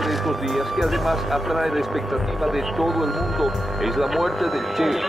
principal de estos días, que además atrae la expectativa de todo el mundo, es la muerte del Che.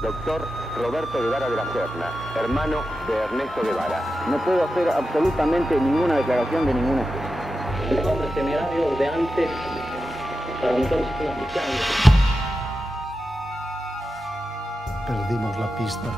Doctor Roberto Guevara de la Serna, hermano de Ernesto Guevara. No puedo hacer absolutamente ninguna declaración de ninguna especie. El hombre temerario de antes, para entonces una Perdimos la pista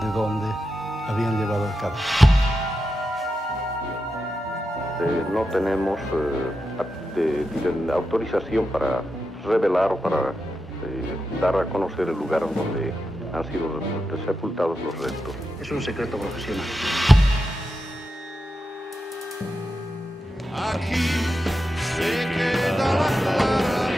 de dónde habían llevado el cadáver. Eh, no tenemos eh, de, autorización para revelar o para eh, dar a conocer el lugar donde han sido sepultados los restos. Es un secreto profesional. Aquí se queda la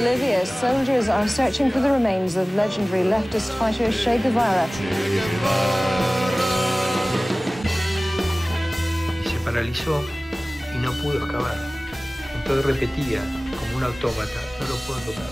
Bolivia, soldiers are searching for the remains of legendary leftist fighter Che Guevara. Se paralizó y no pudo excavar. Entonces repetía, como un autómata, no lo puedo tocar.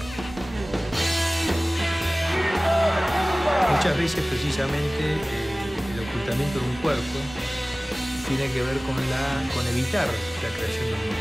Muchas veces precisamente eh, el ocultamiento de un cuerpo tiene que ver con, la, con evitar la creación de un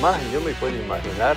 Jamás yo me puedo imaginar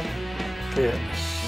que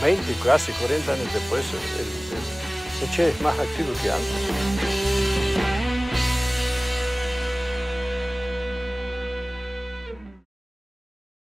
20, casi 40 años después, el, el, el Che es más activo que antes.